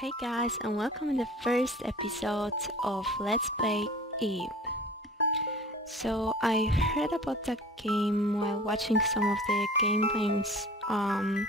Hey guys and welcome to the first episode of Let's Play Ib. So I heard about that game while watching some of the gameplays um,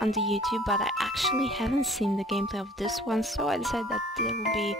on the YouTube but I actually haven't seen the gameplay of this one so I decided that it would be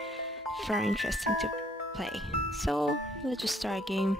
very interesting to play. So let's just start a game.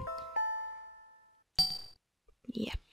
Yep.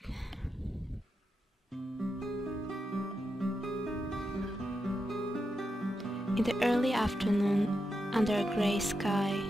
In the early afternoon, under a grey sky,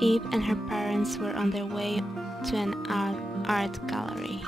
Ib and her parents were on their way to an art, art gallery.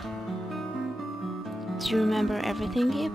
Do you remember everything, Ib?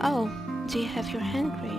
Oh, do you have your handkerchief?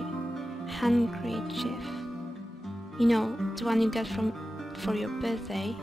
You know, the one you got from for your birthday?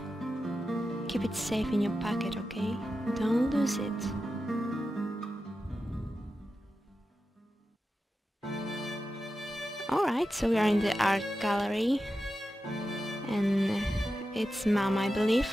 Keep it safe in your pocket, okay? Don't lose it. Alright, so we are in the art gallery and it's mom I believe.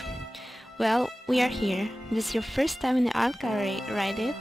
Well, we are here. This is your first time in the art gallery, right Ib?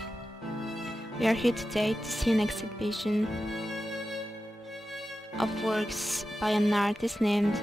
We are here today to see an exhibition of works by an artist named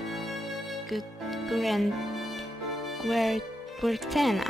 Guren Guertena.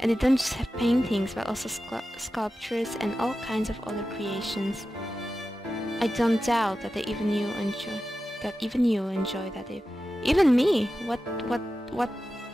And they don't just have paintings but also sculptures and all kinds of other creations. I don't doubt that even you enjoy that even you enjoy that even me what what what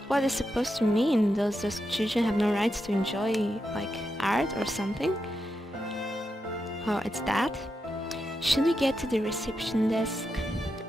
what is supposed to mean? Those those children have no rights to enjoy like art or something? Oh it's that? Should we get to the reception desk?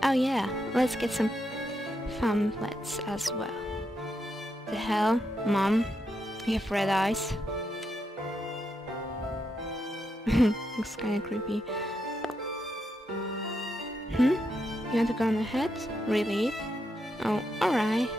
Oh yeah let's get some pamphlets as well. The hell mom? You have red eyes? Looks kinda creepy Hmm? You want to go on ahead? Really? Oh, alright.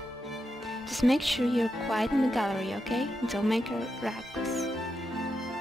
Just make sure you're quiet in the gallery, okay? Don't make a ruckus.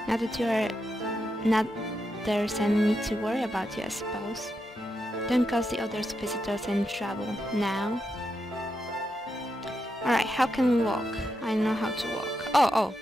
Now that you're not there's any need to worry about you, I suppose. Don't cause the other visitors any trouble. Now? Alright, how can we walk? I know how to walk. Oh, oh.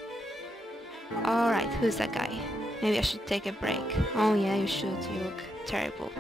Alright, who's that guy? Maybe I should take a break. Oh yeah, you should. You look terrible.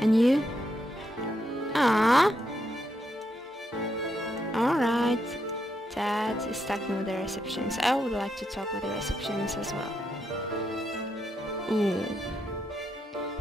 And you? Ah. Alright. Dad is talking with the receptions. I would like to talk with the receptions as well. Ooh.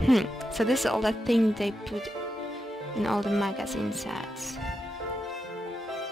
Hmm. So this is all that thing they put in all the magazine ads.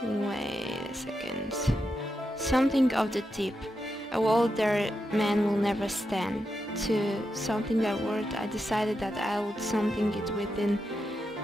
Wait a second. Something of the tip. A wall there man will never stand. To something that worked, I decided that I would something it within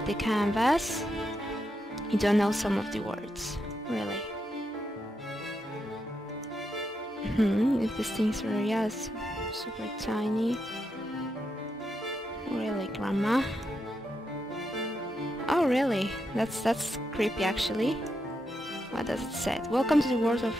the canvas. You don't know some of the words. Really. Hmm, if these things were yes, super tiny. Really, grandma? Oh really? That's that's creepy actually. What does it say? Welcome to the world of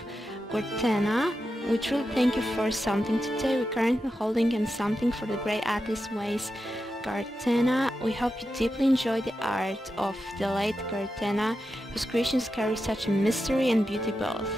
Guertena. We truly thank you for something today. We're currently holding and something for the great artist Weiss Guertena. We hope you deeply enjoy the art of the late Guertena, whose creations carry such a mystery and beauty both.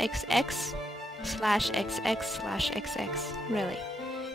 XX slash XX slash XX. Really.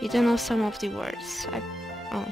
You don't know some of the words. I... Oh.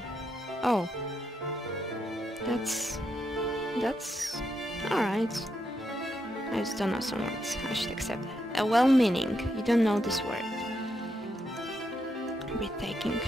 Oh. That's... That's... Alright. I just don't know some words. I should accept a well-meaning. You don't know this word. Breathtaking.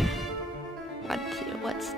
What? What's?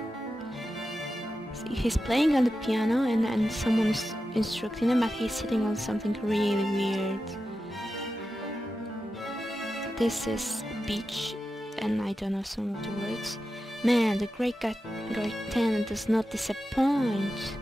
See, he's playing on the piano and and someone's instructing him, but he's sitting on something really weird. This is beach, and I don't know some of the words. Man, the great Guertena does not disappoint.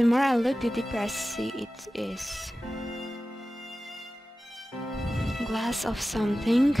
The more I look, the deeper I see it is glass of something.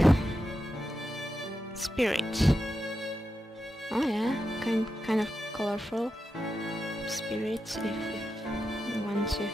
Spirit. Oh yeah, kind kind of colorful. Spirit, if, if you want to.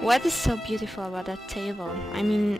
What is so beautiful about that table? I mean...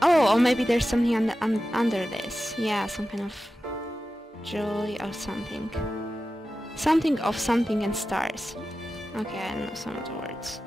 Oh, or maybe there's something under, under this. Yeah, some kind of jewelry or something. Something of something and stars. Okay, I know some of the words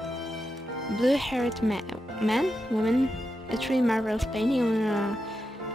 blue-haired man, man, woman, a tree marvelous painting. Uh,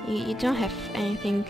you, you don't have anything.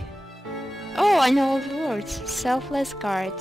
Oh, I know all the words. Selfless guard.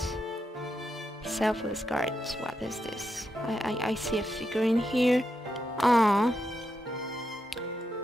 Selfless guard. What is this? I, I, I see a figure in here. Ah.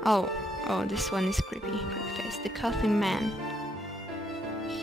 Oh, oh, this one is creepy. Creepy face. The coughing man.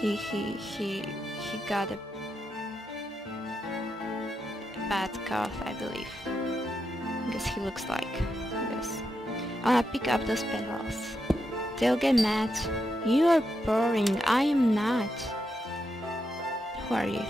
He, he, he, he got a, bad cough, I believe. Because he looks like this. I pick up those petals. They'll get mad. You are boring. I am not. Who are you?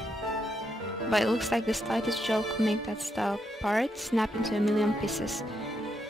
But it looks like the slightest jolt could make that style part snap into a million pieces.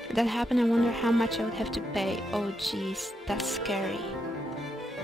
If that happened, I wonder how much I would have to pay. Oh jeez, that's scary.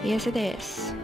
Yes it is.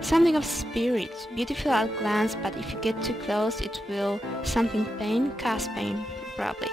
Something of spirit, beautiful at glance, but if you get too close it will something pain, cast pain, probably.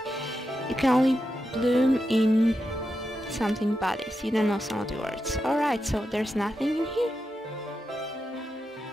It can only bloom in something bodies. You don't know some of the words. Alright, so there's nothing in here?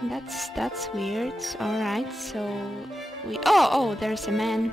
That's that's weird. Alright, so we oh oh there's a man.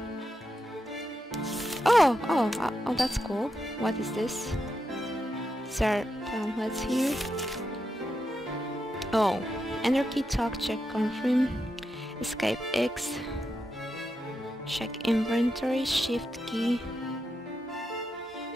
Oh oh uh, oh that's cool. What is this? Sir pamphlets here. Oh. Key talk check confirm. Escape X. Check inventory, shift key.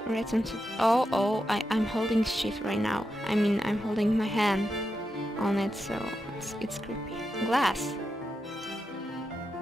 Return to oh oh I, I'm holding shift right now. I mean I'm holding my hand on it so it's, it's creepy. Glass.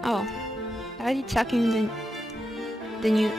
Oh. Are you talking the the new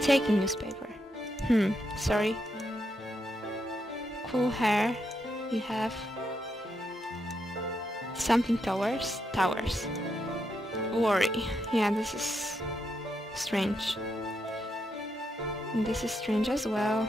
taking newspaper? Hmm, sorry. Cool hair. You have something towers? Towers. Worry. Yeah, this is strange. This is strange as well.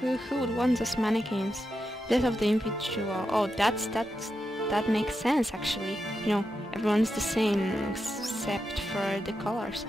Who, who would want those mannequins? Death of the individual. Oh, that's, that's, that makes sense actually. You know, everyone's the same except for the colors.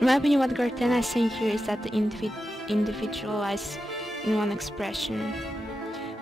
In my opinion, what Guertena is saying here is that the individ individual lies in one expression,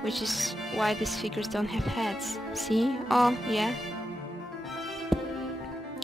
which is why these figures don't have heads. See? Oh, yeah.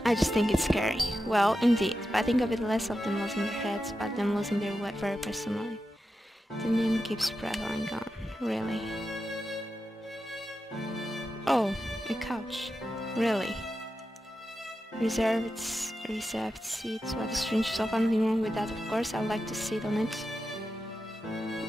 I just think it's scary. Well, indeed, but I think of it less of them losing their heads, but them losing their very personality. The name keeps prattling on. Really? Oh, a couch. Really? Reserved, reserved seats. What a strange stuff. Nothing wrong with that, of course. I'd like to sit on it.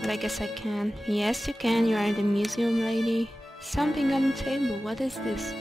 But I guess I can. Yes, you can. You are the museum lady. Something on the table. What is this?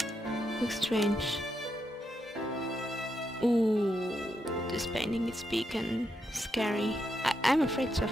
Looks strange. Ooh, this painting is big and scary. I I'm afraid of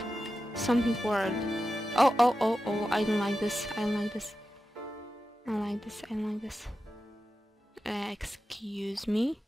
something weird. Oh, oh, oh, oh, I don't like this. I don't like this. I don't like this. I don't like this. Uh, excuse me.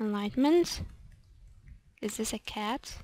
Enlightenment? Is this a cat?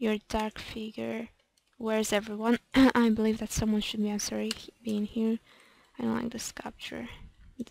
Your dark figure. Where's everyone? I believe that someone should be. I'm sorry being here. I don't like the sculpture.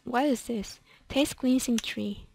What is this? Taste cleansing tree.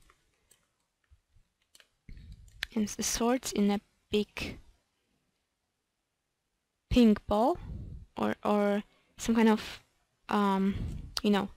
And the swords in a big pink ball or or some kind of um you know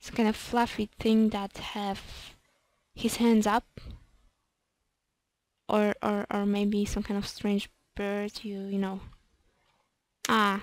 some kind of fluffy thing that have his hands up or or or maybe some kind of strange bird you you know. Ah.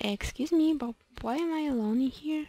Excuse me but why am I alone in here?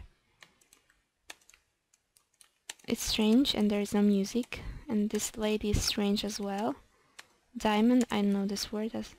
It's strange and there's no music and this lady is strange as well. Diamond I know this word as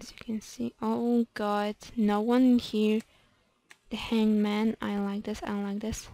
as you can see. Oh god no one here. The hangman I like this I like this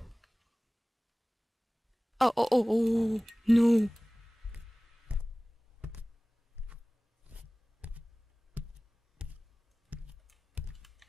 oh oh oh oh no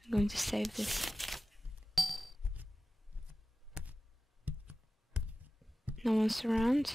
I'm going to save this no one's around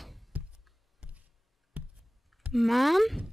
mom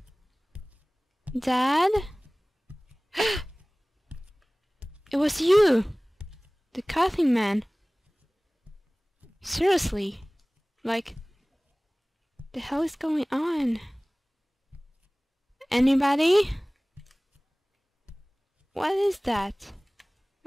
Dad? it was you! The coughing man. Seriously. Like, the hell is going on? Anybody? What is that?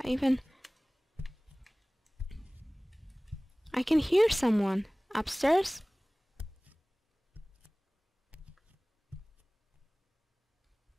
I even... I can hear someone. Upstairs?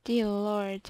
Dear lord.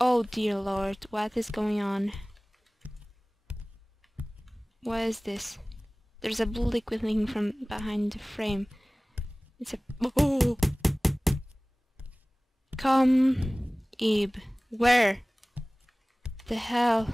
Oh dear lord, what is going on? What is this? There's a blue liquid leaking from behind the frame. It's a... Oh! Come, Ib. Where? The hell?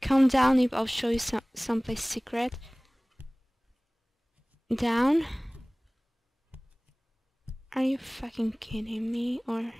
Come down, Ib. I'll show you some someplace secret. Down? Are you fucking kidding me? Or...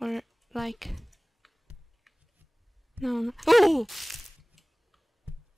Or, like... No, no. Oh!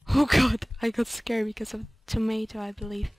Oh god, I got scared because of tomato, I believe.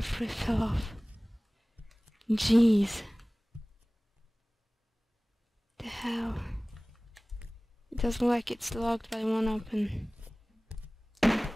Fruit fell off. Jeez. The hell. It doesn't like it's locked, I won't open. I'm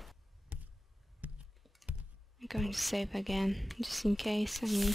going to save again, just in case, I mean...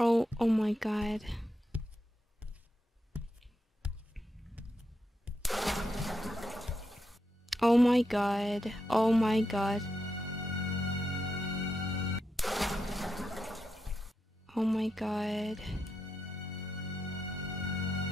Oh, oh my god. Oh my god. Oh my god. Oh my god.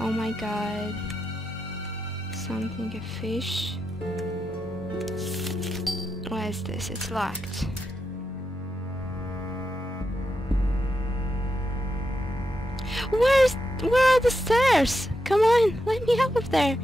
Oh my god. Something, a fish. What is this? It's locked. Where's... Where are the stairs? Come on, let me out of there.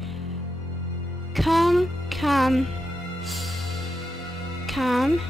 Come, come. Come.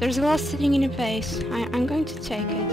There's a lot sitting in a vase. I, I'm going to take it.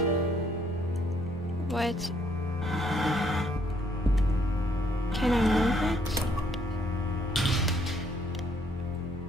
What? Can I move it?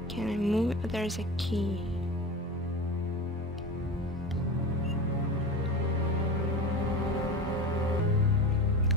Can I move it? There's a key.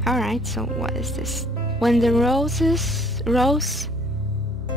Alright, so what is this? When the roses rose,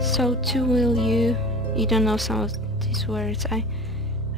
so too will you. You don't know some of these words. I,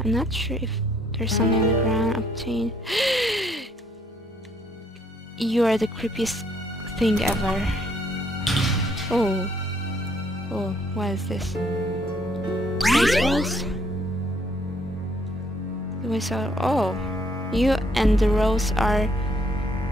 I'm not sure if there's something on the ground. Obtain. you are the creepiest thing ever. Oh. Oh, what is this? These rose? The. Oh. You and the rose are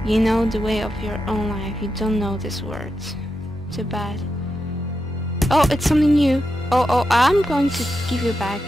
you know the way of your own life. You don't know these words. Too bad. Oh, it's something new. Oh, oh, I'm going to give you back.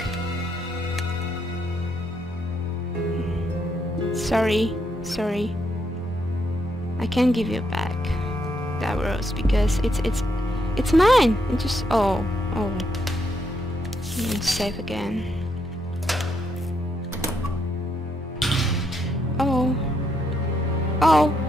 Sorry, sorry. I can't give you back that rose because it's it's it's mine. It just oh oh. Save again. Oh. Oh!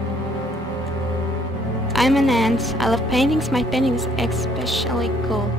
I'm an ant. I love paintings. My painting is especially cool.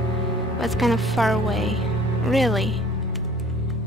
But it's kind of far away. Really.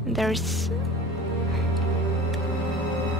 There's...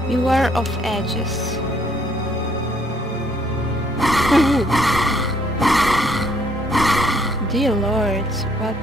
Beware of edges. Dear lord, what?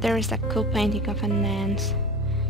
There is a cool painting of an ant.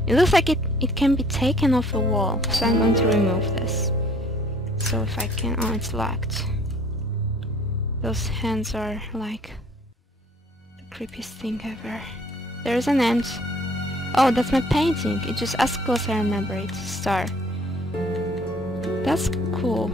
It looks like it, it can be taken off a wall, so I'm going to remove this. So if I can... oh, it's locked. Those hands are like the creepiest thing ever. There's an end. Oh, that's my painting. It just as close I remember it. star. That's cool,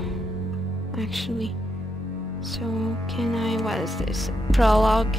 actually. So, can I... what is this? Prologue.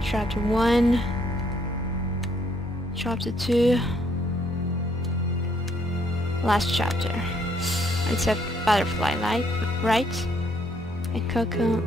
Chapter 1. Chapter 2. Last chapter. It's a butterfly light, right? A cocoa.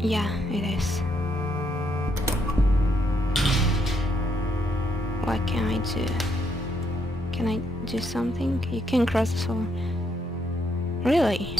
Yeah, it is. What can I do? Can I do something? You can cross the floor. Really?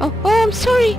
Oh, oh, I'm sorry!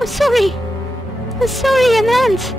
I'm sorry! I'm sorry, an ant!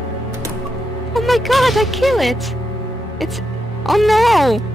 Oh my god, I kill it! It's... Oh no!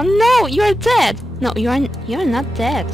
Oh no, you are dead! No, you are you are not dead.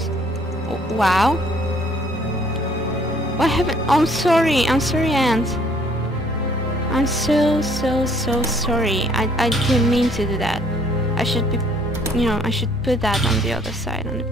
Wow. What happened? Oh, I'm sorry. I'm sorry, Aunt. I'm so so so sorry. I I didn't mean to do that. I should be, you know, I should put that on the other side. And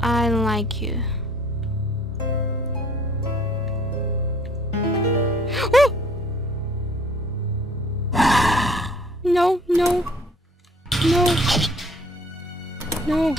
I like you. Oh! No, no no, no.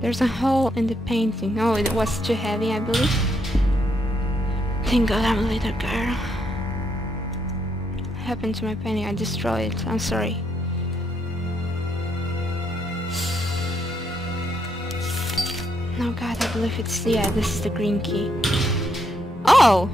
There's a hole in the painting. Oh, it was too heavy, I believe. Thank God I'm a little girl. What happened to my painting? I destroyed it. I'm sorry. Oh god, I believe it's... Yeah, this is the green key. Oh!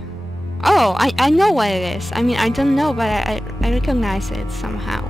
Oh, I, I know what it is. I mean, I don't know, but I, I, I recognize it somehow.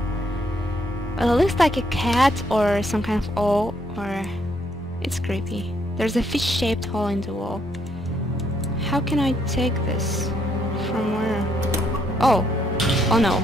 Well, it looks like a cat or some kind of owl or... It's creepy. There's a fish-shaped hole in the wall. How can I take this? From where? Oh! Oh no.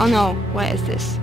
Oh no, what is this?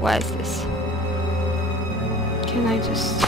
What is this? Can I just...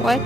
What?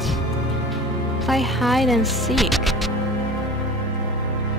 Play hide and seek.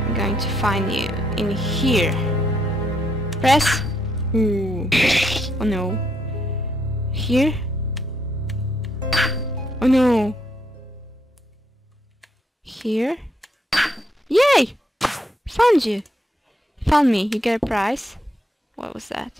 I'm going to find you in here. Press. Ooh. Oh no. Here? Oh no. Here? Yay! Found you! Found me. You get a prize. What was that?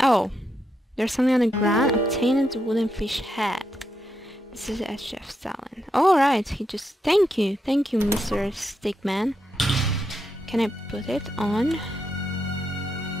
Oh, there's something on the ground. Obtained wooden fish head. This is at Chef Stalin. Alright, he just... Thank you. Thank you, Mr. Stickman. Can I put it on?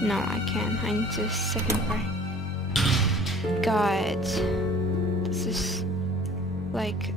No, I can't. I need the second part. God. This is... Like...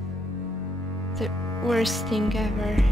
The worst thing ever.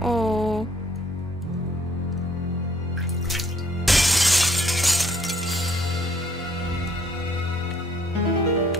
Oh...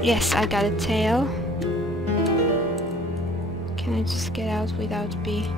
Yes, I got a tail. Can I just get out without be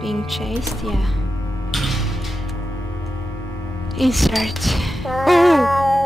being chased? Yeah. Insert. Oh!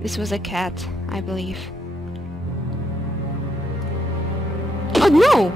This was a cat, I believe. Oh no!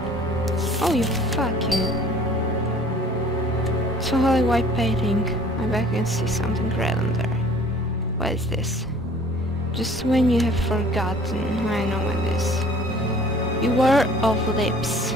Oh you fucking... So holy white painting. I bet I can see something red on there. What is this? Just when you have forgotten, I know it is. Beware of lips.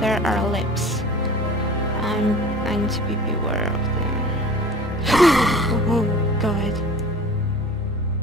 There are lips. I'm going to be beware of them. oh god.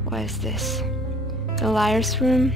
What is this? The liar's room?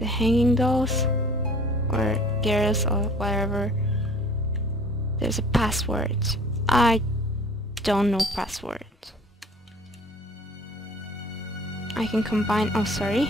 The hanging dolls? Or girls or whatever. There's a password. I don't know password. I can combine... Oh, sorry.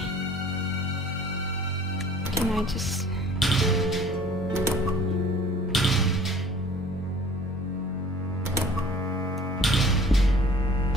Can I just...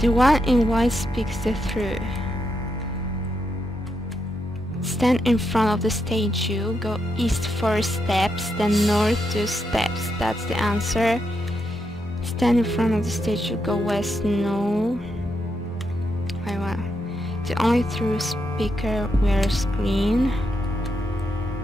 The one in white speaks the truth. Stand in front of the statue, go east four steps, then north two steps. That's the answer. Stand in front of the statue, go west, no. The only true speaker wears green.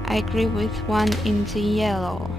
I agree with one in the yellow.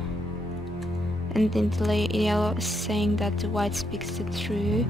And in the yellow is saying that the white speaks the truth.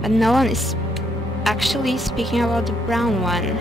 But no one is actually speaking about the brown one.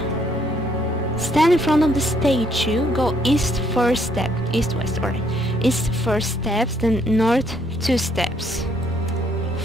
Stand in front of the statue, go east four steps, east-west, or east four steps, then north two steps.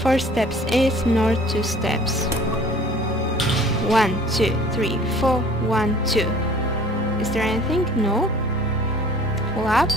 Four steps east, north two steps. One, two, three, four, one, two. Is there anything? No? Pull up.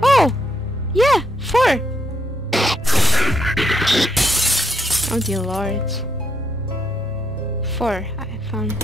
Oh! Yeah! Four! Oh dear lord. Four, I found.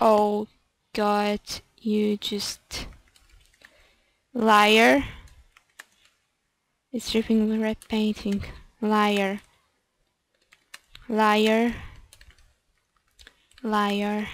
Oh god, you just... Liar. It's dripping with red painting. Liar. Liar. Liar.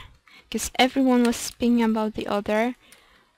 Because everyone was speaking about the other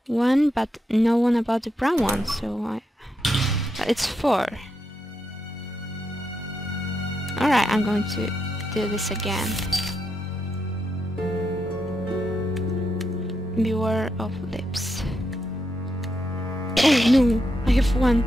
one, but no one about the brown one, so I... It's four. Alright, I'm going to do this again. Beware of lips. oh no, I have one.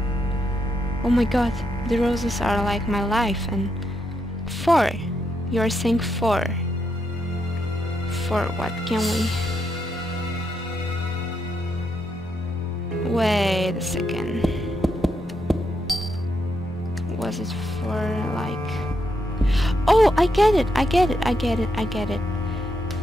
Oh my god, the roses are like my life and... Four! You're saying four. For what can we... Wait a second. Was it for like... Oh, I get it, I get it, I get it, I get it.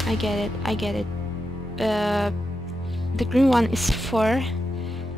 I get it, I get it. Uh, the green one is for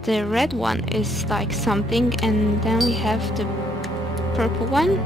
the red one is like something and then we have the purple one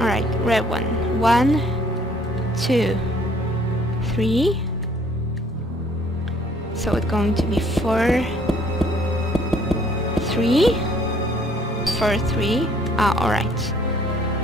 alright red one one two three so it's going to be four three four three ah alright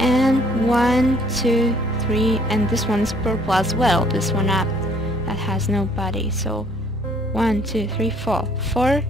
and one two three and this one is purple as well this one up that has no body so one, two, three, four. Four.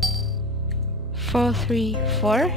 Four, three, four.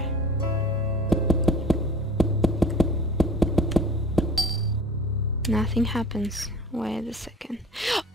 Nothing happens. Wait a second.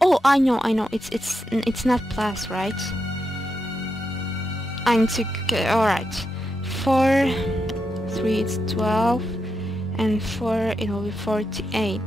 Oh, I know, I know. It's it's it's not plus, right? I need to. Okay, all right. Four, three, it's twelve, and four, it will be forty-eight.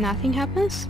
nothing happens?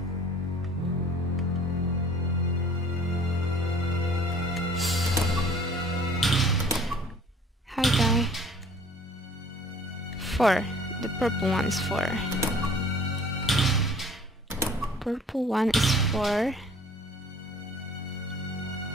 Four. The purple one is four. Purple one is four.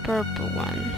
Purple one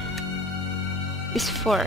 is four.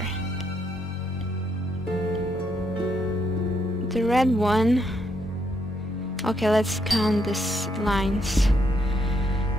The red one Okay, let's count these lines.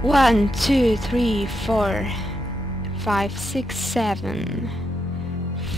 One, two, three, four, five, six, seven.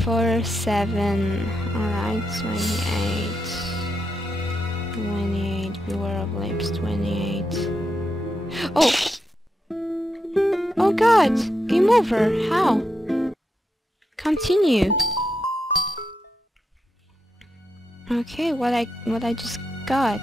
Four, seven. Alright, 28. 28. Beware of lips, 28. Oh! Oh god! Game over! How? Continue. Okay, what I what I just got.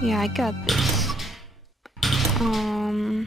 Yeah, I got this. Um...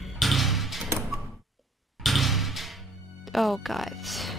Oh god.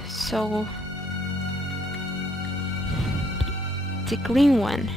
So... The green one.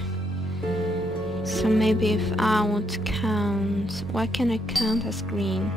So maybe if I would count... What can I count as green?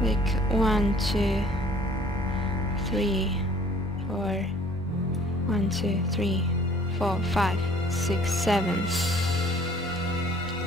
Like one, two, three, four, one, two, three, four, five, six, seven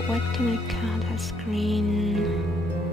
what can I count as green?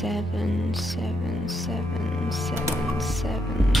Seven, seven, seven, seven, seven.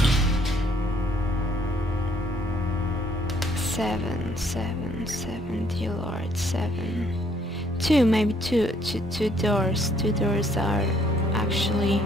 Seven, seven, seven, dear lord, seven. Two, maybe two, two, two doors. Two doors are actually...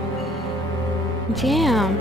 Damn!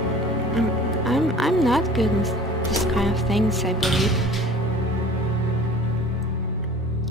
I'm, I'm, I'm not good in this kind of things, I believe.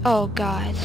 Oh god.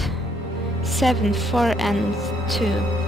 7, 4 and 2.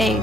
8.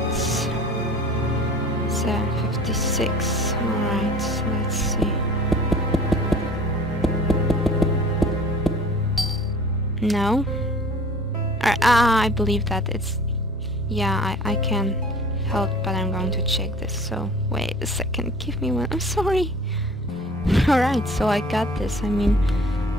7, 56. Alright, let's see. No. Uh, I believe that it's... Yeah, I, I can help, but I'm going to check this, so wait a second, give me one. I'm sorry. Alright, so I got this. I mean,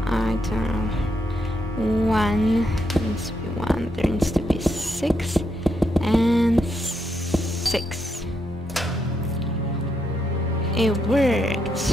I don't know one needs to be one there needs to be six and it worked.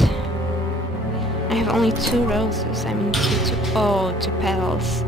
I have only two roses. I mean two, two oh two petals.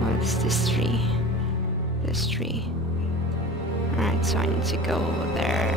What's this tree. This tree. Alright so I need to go over there.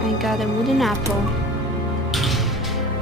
I got a wooden apple.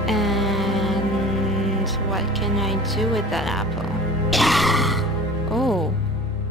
And what can I do with that apple? oh,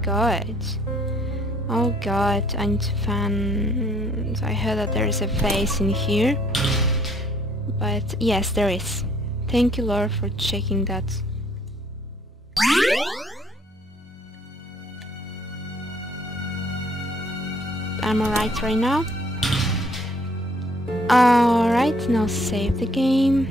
God. Oh God, I need to find... Mm, I heard that there is a face in here. But yes, there is. Thank you, Lord, for checking that. I'm alright right now. Alright, now save the game.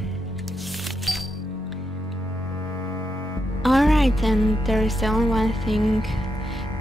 Alright, and there is the only one thing.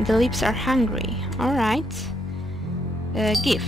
The lips are hungry. Alright. Uh, give.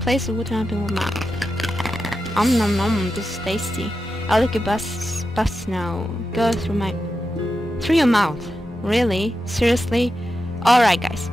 Place the water up in your mouth. Om nom nom, this is tasty. I'll lick your bus, bus now. Go through my... Through your mouth. Really? Seriously? Alright guys.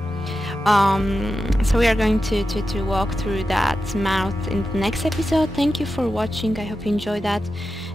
Um, so we are going to, to, to walk through that mouth in the next episode. Thank you for watching. I hope you enjoyed that.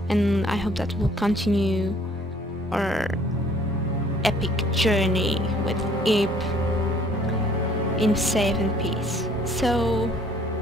And I hope that will continue our epic journey with Ib in safe and peace. So,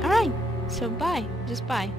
alright. So bye. Just bye.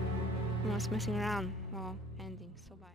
I was messing around while ending. So bye.